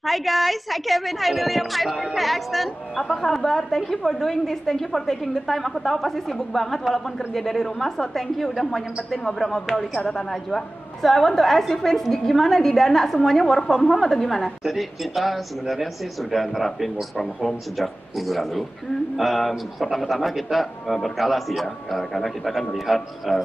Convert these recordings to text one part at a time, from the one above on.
Hi guys, hi Kevin, hi William, hi Chris, hi Axton. Apa kabar? Thank you for doing this, thank you for taking the time. Aku tahu pasti sibuk banget walaupun kerja dari rumah, so thank you udah mau nyempetin ngobrol-ngobrol di catatan Najwa. So I want to ask you Vince, gimana di Dana semuanya work from home atau gimana? Jadi kita sebenarnya sih sudah nerapin work from home sejak minggu lalu. Mm-hmm. Um, pertama-tama kita uh, berkala sih ya, uh, karena kita kan melihat uh,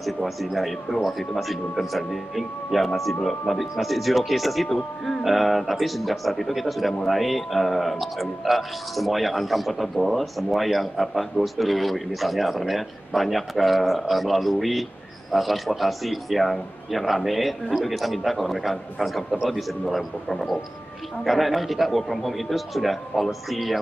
situasinya itu waktu itu masih belum concerning, ya masih belum masih zero cases itu. Mm-hmm. Uh, tapi sejak saat itu kita sudah mulai uh, minta semua yang uncomfortable, semua yang apa goes through misalnya apa namanya banyak uh, uh, melalui uh, transportasi yang yang rame hmm. itu kita minta kalau mereka comfortable bisa dimulai work from home. Okay. Karena emang kita work from home itu sudah policy yang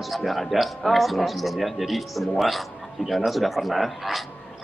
sudah ada oh, sebelum sebelumnya. Jadi semua di sana sudah pernah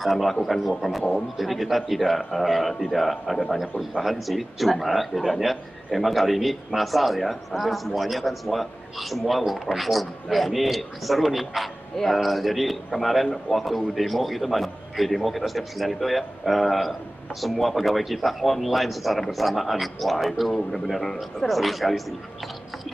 uh, melakukan work from home. Jadi kita tidak uh, tidak ada banyak perubahan sih. Cuma bedanya memang kali ini masal ya. Hampir oh. semuanya kan semua semua work from home. Nah yeah. ini seru nih Yeah. Uh, jadi kemarin waktu demo itu mana di demo kita setiap Senin itu ya uh, semua pegawai kita online secara bersamaan. Wah itu benar-benar seru. seru sekali sih.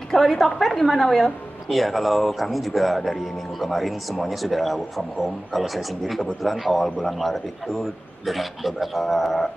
Kalau di Tokped gimana Will? Iya, kalau kami juga dari minggu kemarin semuanya sudah work from home. Kalau saya sendiri kebetulan awal bulan Maret itu dengan beberapa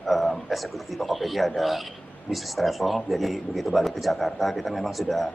um, eksekutif di Tokopedia ada bisnis travel. Jadi begitu balik ke Jakarta, kita memang sudah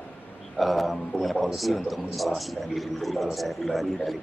um, punya polisi untuk mengisolasikan diri. Jadi kalau saya pribadi dari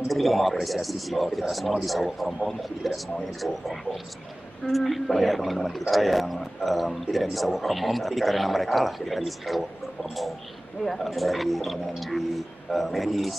mungkin juga mau apresiasi sih bahwa kita semua bisa work from home, tapi tidak semuanya bisa work from home. Hmm. Banyak teman-teman kita yang um, tidak bisa work from home, tapi karena mereka lah kita bisa work from home. Yeah. Um, dari teman-teman di uh, medis,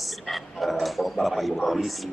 uh, bapak ibu polisi,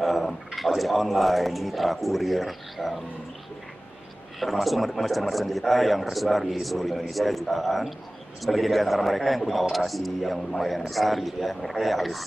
um, ojek online, mitra kurir, um, termasuk merchant-merchant kita yang tersebar di seluruh Indonesia jutaan sebagian di antara mereka yang punya operasi yang lumayan besar gitu ya mereka yang harus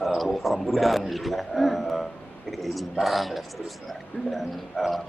uh, work from gudang. gitu ya uh, packaging barang dan seterusnya. Dan uh,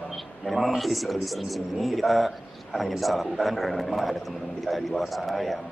memang physical distancing ini kita hanya bisa lakukan karena memang ada teman-teman kita di luar sana yang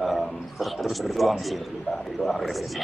um, terus berjuang sih untuk kita. Itu apresiasi.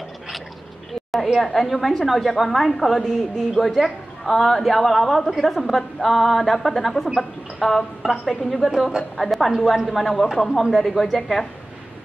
Iya, yeah, and you mention ojek online. Kalau di di Gojek uh, di awal-awal tuh kita sempat uh, dapat dan aku sempat uh, praktekin juga tuh. Ada panduan gimana work from home dari Gojek ya.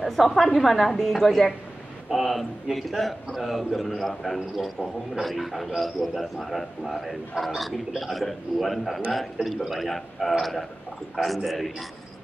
So far gimana di Gojek? Um, ya kita uh, udah menerapkan work from home dari tanggal 12 Maret kemarin. Uh, mungkin kita agak duluan karena kita juga banyak uh, dapat masukan dari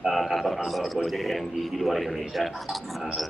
uh, kantor-kantor Gojek yang di, di luar Indonesia. Uh,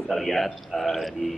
kita lihat uh, di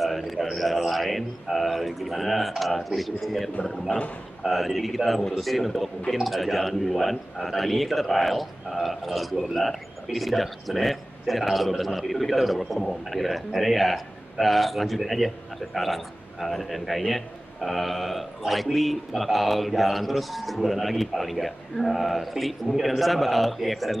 negara-negara uh, lain uh, gimana uh, itu berkembang. Uh, jadi kita memutusin untuk mungkin uh, jalan duluan. Uh, tadinya kita trial uh, tanggal 12, tapi sejak sebenarnya sejak tanggal 12 Maret itu kita udah work from home akhirnya. Akhirnya ya kita lanjutin aja sampai sekarang. Uh, dan kayaknya uh, likely bakal jalan terus sebulan lagi paling nggak. Uh, tapi kemungkinan besar bakal di-extend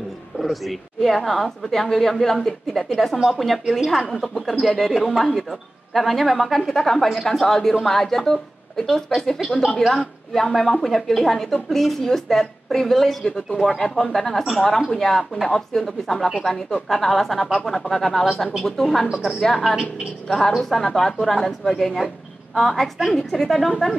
terus sih. Iya, uh, seperti yang William bilang tidak tidak semua punya pilihan untuk bekerja dari rumah gitu. Karenanya memang kan kita kampanyekan soal di rumah aja tuh itu spesifik untuk bilang yang memang punya pilihan itu please use that privilege gitu to work at home karena nggak semua orang punya punya opsi untuk bisa melakukan itu karena alasan apa pun apakah karena alasan kebutuhan pekerjaan keharusan atau aturan dan sebagainya Uh, Extend cerita dong kan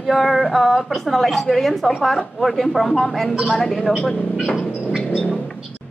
your uh, personal experience so far working from home and gimana di Indofood?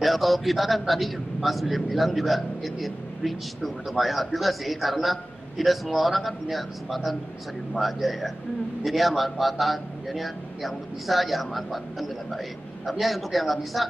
Ya kalau kita kan tadi Mas William bilang juga it, it reach to, to my heart juga sih karena tidak semua orang kan punya kesempatan bisa di rumah aja ya. Hmm. Jadi ya manfaatan, jadi yang untuk bisa ya manfaatkan dengan baik. Tapi ya untuk yang nggak bisa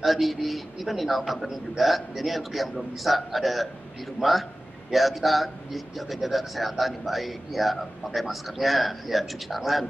uh, di, di even in our company juga, jadi untuk yang belum bisa ada di rumah ya kita jaga-jaga kesehatan yang baik ya pakai maskernya ya cuci tangan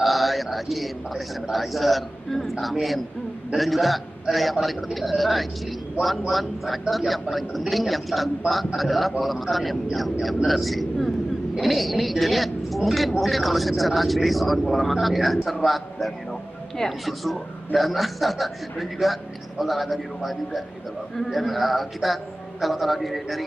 uh, yang rajin pakai sanitizer hmm. vitamin hmm. Dan juga uh, yang paling penting adalah actually one one factor yang paling penting yang kita lupa adalah pola makan yang yang, yang benar sih hmm. ini ini jadinya mungkin mungkin kalau saya bisa touch base on pola makan ya serat dan you know yeah. susu dan dan juga olahraga di rumah juga gitu loh dan uh, kita kalau kalau dari, dari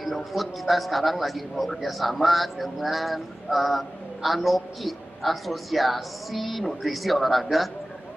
Indofood kita sekarang lagi mau kerjasama dengan uh, Anoki Asosiasi Nutrisi Olahraga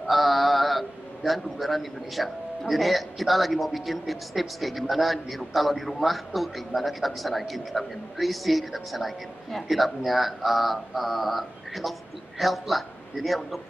uh, dan Kebugaran Indonesia. Okay. Jadi kita lagi mau bikin tips-tips kayak gimana di kalau di rumah tuh kayak gimana kita bisa naikin kita punya nutrisi, kita bisa naikin yeah. kita punya uh, uh, health health lah. Jadi untuk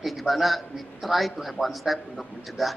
kayak gimana we try to have one step untuk mencegah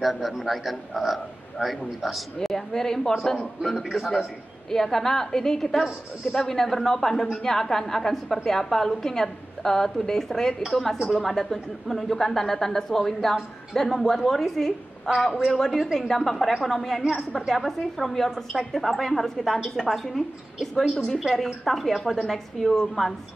dan dan menaikkan uh, uh, imunitas. Iya, yeah, very important. So, lebih ke sana sih. Iya, karena ini kita yes. kita we never know pandeminya akan akan seperti apa. Looking at uh, today's rate itu masih belum ada menunjukkan tanda-tanda slowing down dan membuat worry sih. Uh, Will, what do you think dampak perekonomiannya seperti apa sih from your perspective? Apa yang harus kita antisipasi nih? It's going to be very tough ya for the next few months.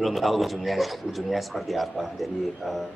Belum tahu ujungnya ujungnya seperti apa. Jadi uh,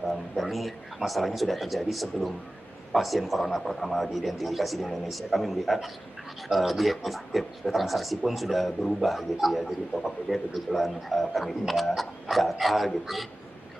um, dan ini masalahnya sudah terjadi sebelum pasien corona pertama diidentifikasi di Indonesia. Kami melihat uh, behavior transaksi pun sudah berubah gitu ya. Jadi Tokopedia kebetulan uh, kami punya data gitu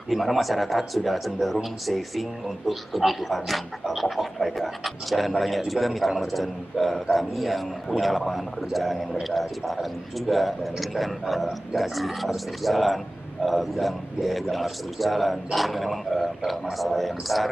di mana masyarakat sudah cenderung saving untuk kebutuhan uh, pokok mereka. Dan banyak juga mitra merchant uh, kami yang punya lapangan pekerjaan yang mereka ciptakan juga. Dan ini kan uh, gaji harus terus jalan uh, gudang biaya gudang harus terus jalan jadi memang uh, masalah yang besar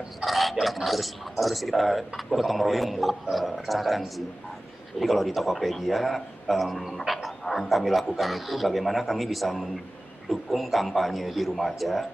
yang harus harus kita gotong royong untuk uh, pecahkan sih jadi kalau di Tokopedia um, yang kami lakukan itu bagaimana kami bisa mendukung kampanye di rumah aja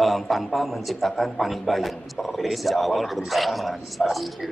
um, tanpa menciptakan panik buying. Tokopedia sejak awal berusaha mengantisipasi itu.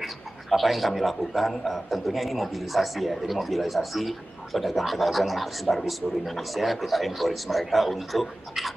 Apa yang kami lakukan, uh, tentunya ini mobilisasi ya, jadi mobilisasi pedagang-pedagang yang tersebar di seluruh Indonesia, kita encourage mereka untuk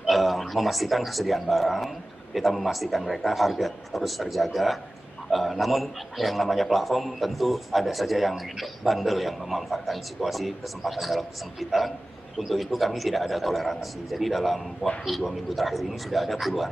uh, memastikan kesediaan barang, kita memastikan mereka harga terus terjaga, Uh, namun yang namanya platform tentu ada saja yang bandel yang memanfaatkan situasi kesempatan dalam kesempitan. Untuk itu kami tidak ada toleransi. Jadi dalam waktu dua minggu terakhir ini sudah ada puluhan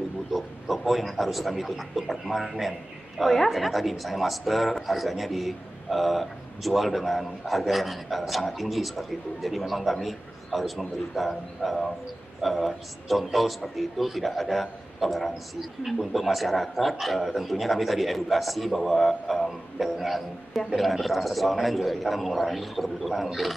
ribu toko yang harus kami tutup permanen. Uh, oh ya? Karena tadi misalnya masker harganya dijual uh, dengan harga yang uh, sangat tinggi seperti itu. Jadi memang kami harus memberikan uh, uh, contoh seperti itu tidak ada toleransi. Hmm. Untuk masyarakat, uh, tentunya kami tadi edukasi bahwa um, dengan ya. dengan bertransaksi online juga kita mengurangi kebutuhan untuk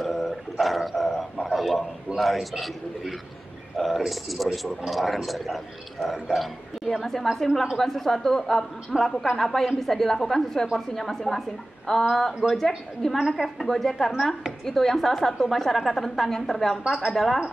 bertukar uh, mata uang tunai seperti itu. Jadi uh, risiko-risiko penularan bisa kita uh, Iya, masing-masing melakukan sesuatu, uh, melakukan apa yang bisa dilakukan sesuai porsinya masing-masing. Uh, Gojek, gimana Kev Gojek? Karena itu yang salah satu masyarakat rentan yang terdampak adalah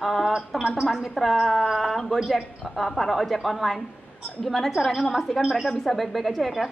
teman-teman uh, mitra Gojek, uh, para ojek online. Gimana caranya memastikan mereka bisa baik-baik aja ya, Kev?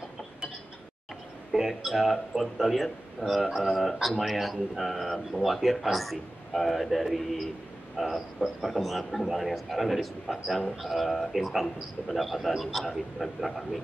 Ya, uh, kalau kita lihat uh, uh, lumayan uh, mengkhawatirkan sih uh, dari uh, perkembangan-perkembangan yang sekarang dari sudut pandang uh, income pendapatan uh, mitra kami.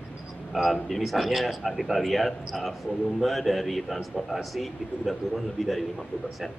Um, jadi misalnya kita lihat uh, volume dari transportasi itu sudah turun lebih dari 50 persen.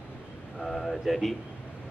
Uh, jadi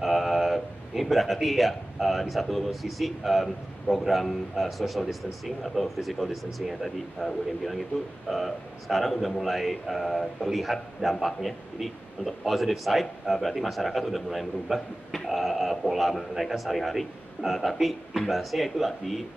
uh, ini berarti ya uh, di satu sisi um, program uh, social distancing atau physical distancing yang tadi uh, William bilang itu uh, sekarang udah mulai uh, terlihat dampaknya. Jadi untuk positive side uh, berarti masyarakat udah mulai merubah uh, pola mereka sehari-hari. Uh, tapi imbasnya itu di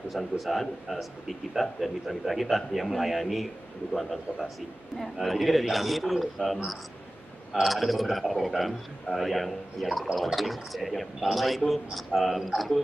perusahaan-perusahaan uh, seperti kita dan mitra-mitra kita yang melayani kebutuhan transportasi. Uh, jadi dari kami itu um, uh, ada beberapa program uh, yang yang kita launching. Yang pertama itu um, itu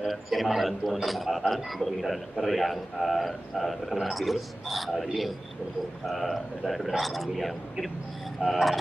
uh, bantuan pendapatan untuk mitra dokter yang uh, uh, terkena virus. Uh, jadi untuk uh, dari kami yang mungkin uh,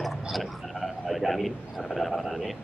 jamin pendapatannya.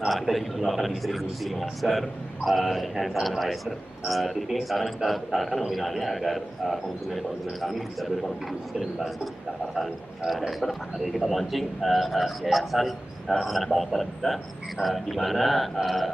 Nah, kita juga melakukan distribusi masker uh, hand sanitizer. Uh, ini sekarang kita besarkan nominalnya agar konsumen-konsumen uh, kami bisa berkontribusi dan membantu pendapatan uh, diaper. Jadi kita launching uh, uh, yayasan uh, anak bangsa kita, uh, di mana uh,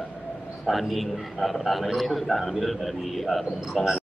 funding uh, pertamanya itu kita ambil dari uh, pemotongan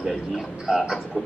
gaji uh, tersebut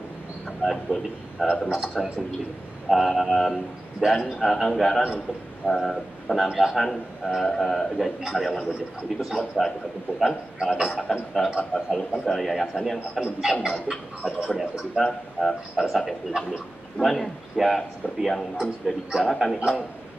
uh, di uh, termasuk saya sendiri. Uh, dan uh, anggaran untuk uh, penambahan uh, uh, gaji karyawan Gojek. Jadi itu semua kita, kita kumpulkan uh, dan akan kita uh, salurkan ke yayasan yang akan bisa membantu uh, kita uh, pada saat yang sulit ini. Cuman okay. ya seperti yang mungkin sudah dibicarakan, memang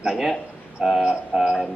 hanya uh, um,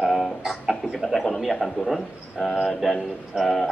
uh, aktivitas ekonomi akan turun uh, dan uh,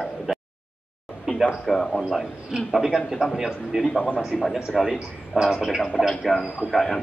pindah ke online. Hmm. Tapi kan kita melihat sendiri bahwa masih banyak sekali pedagang-pedagang uh, UKM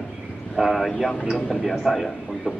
uh, yang belum terbiasa ya untuk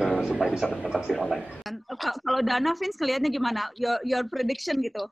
uh, supaya bisa bertransaksi online. Kalau Dana, Vince, kelihatannya gimana? Your, your prediction gitu.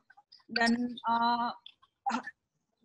Dan uh,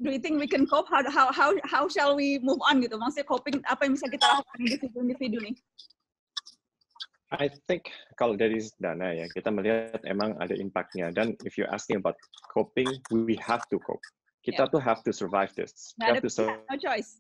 do you think we can cope? How, how, how, how shall we move on gitu? Maksudnya coping, apa yang bisa kita lakukan individu-individu nih? I think kalau dari dana ya kita melihat emang ada impactnya dan if you asking about coping we have to cope kita yeah. tuh have to survive this. Nah, have to survive no choice.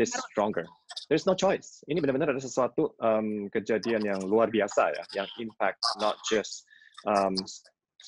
this stronger. There's no choice. Ini benar-benar ada sesuatu um, kejadian yang luar biasa ya, yang impact not just um,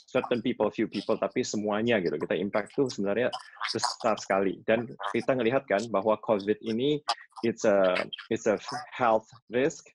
certain people, few people, tapi semuanya gitu. Kita impact tuh sebenarnya besar sekali. Dan kita ngelihat kan bahwa COVID ini it's a it's a health risk,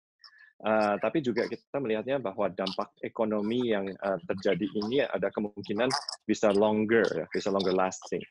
Uh, tapi juga kita melihatnya bahwa dampak ekonomi yang uh, terjadi ini ada kemungkinan bisa longer, ya, bisa longer lasting.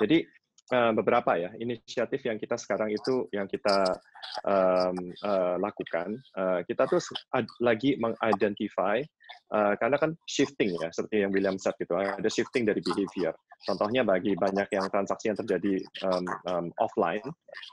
Jadi uh, beberapa ya inisiatif yang kita sekarang itu yang kita um, uh, lakukan, uh, kita tuh lagi mengidentify uh, karena kan shifting ya seperti yang William said gitu, ada shifting dari behavior. Contohnya bagi banyak yang transaksi yang terjadi um, um, offline,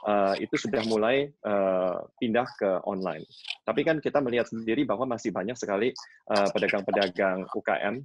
uh, itu sudah mulai uh, pindah ke online. Tapi kan kita melihat sendiri bahwa masih banyak sekali pedagang-pedagang uh, UKM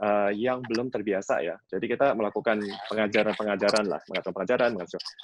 uh, yang belum terbiasa ya. Jadi kita melakukan pengajaran-pengajaran lah, mengaturan pengajaran,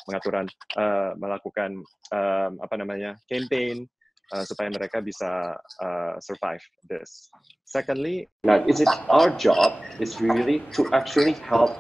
mengaturan, uh, melakukan um, apa namanya campaign uh, supaya mereka bisa uh, survive this. Secondly, now is it our job is really to actually help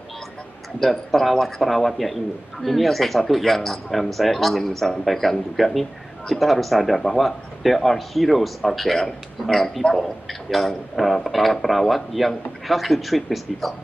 the perawat-perawatnya ini. Hmm. Ini yang salah satu yang um, saya ingin sampaikan juga nih. Kita harus sadar bahwa there are heroes out there, uh, people yang uh, perawat-perawat yang have to treat these people.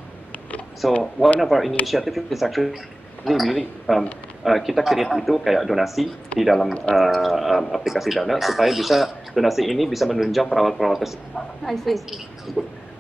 So one of our initiative is actually really um, uh, kita create itu kayak donasi di dalam uh, um, aplikasi Dana supaya bisa donasi ini bisa menunjang perawat-perawat tersebut.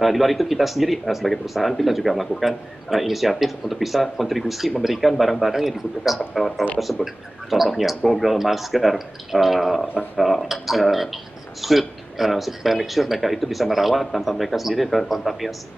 Uh, di luar itu kita sendiri uh, sebagai perusahaan kita juga melakukan uh, inisiatif untuk bisa kontribusi memberikan barang-barang yang dibutuhkan perawat-perawat tersebut. Contohnya Google masker, uh, uh, uh, suit uh, supaya make sure mereka itu bisa merawat tanpa mereka sendiri terkontaminasi.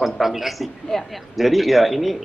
kontaminasi. Yeah, yeah. Jadi ya ini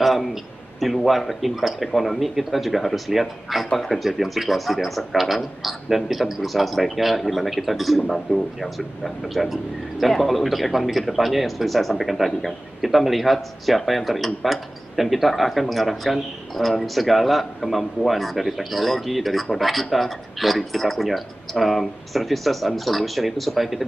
um, di luar impact ekonomi kita juga harus lihat apa kejadian situasi yang sekarang dan kita berusaha sebaiknya gimana kita bisa membantu yang sudah terjadi. Dan yeah. kalau untuk ekonomi ke depannya yang seperti saya sampaikan tadi kan, kita melihat siapa yang terimpact dan kita akan mengarahkan um, segala kemampuan dari teknologi, dari produk kita, dari kita punya um, services and solution itu supaya kita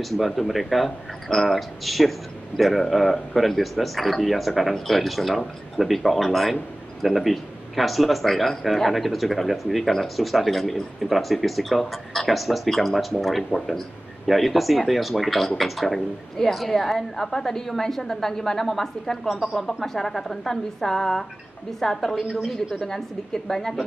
bisa membantu mereka uh, shift dari uh, current business, jadi yang sekarang tradisional lebih ke online dan lebih cashless lah ya, karena, yeah. karena kita juga lihat sendiri karena susah dengan interaksi fisikal, cashless become much more important. Ya itu sih yeah. itu yang semua kita lakukan sekarang ini. Iya, yeah, iya. Yeah. And apa tadi you mention tentang gimana memastikan kelompok-kelompok masyarakat rentan bisa bisa terlindungi gitu dengan sedikit banyak Betul.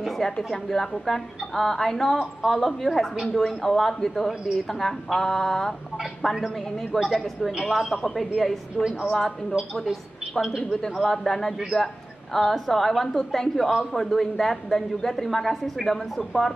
inisiatif yang dilakukan. Uh, I know all of you has been doing a lot gitu di tengah uh, pandemi ini. Gojek is doing a lot, Tokopedia is doing a lot, Indofood is contributing a lot, Dana juga Uh, so I want to thank you all for doing that. Dan juga terima kasih sudah mensupport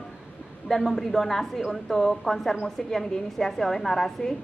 dan memberi donasi untuk konser musik yang diinisiasi oleh Narasi.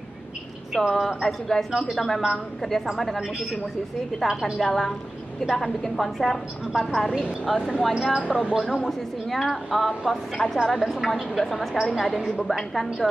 So as you guys know kita memang kerjasama dengan musisi-musisi, kita akan galang kita akan bikin konser empat hari. Uh, semuanya pro bono musisinya uh, kos acara dan semuanya juga sama sekali nggak ada yang dibebankan ke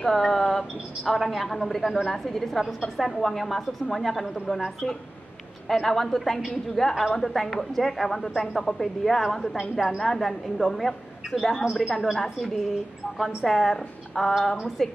ke orang yang akan memberikan donasi. Jadi 100% uang yang masuk semuanya akan untuk donasi And I want to thank you juga, I want to thank Gojek, I want to thank Tokopedia, I want to thank Dana dan Indomilk sudah memberikan donasi di konser uh, musik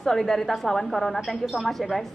solidaritas lawan corona. Thank you so much ya guys.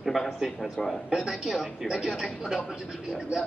Terima kasih Najwa. Yeah, thank you. Thank you. Thank you, thank you for the opportunity yeah. juga.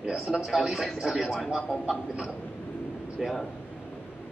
Yeah. Senang sekali saya bisa lihat semua kompak gitu. Yeah.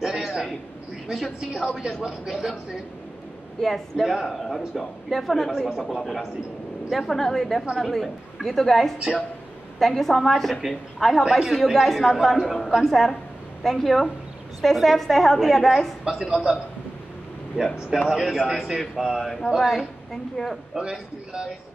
Yeah, yeah. We should see how we can work together sih. Yes. Ya, yeah, harus dong. Definitely. Masa kolaborasi. Definitely, definitely. Gitu guys. Siap. Thank you so much. Okay. I hope Thank I see you, you guys you. nonton konser. Thank you. Stay okay. safe, stay healthy ya guys. Pasti nonton. Yeah, stay healthy yes, guys. Stay safe. Bye. Bye bye. Okay. Thank you. Okay, see you guys.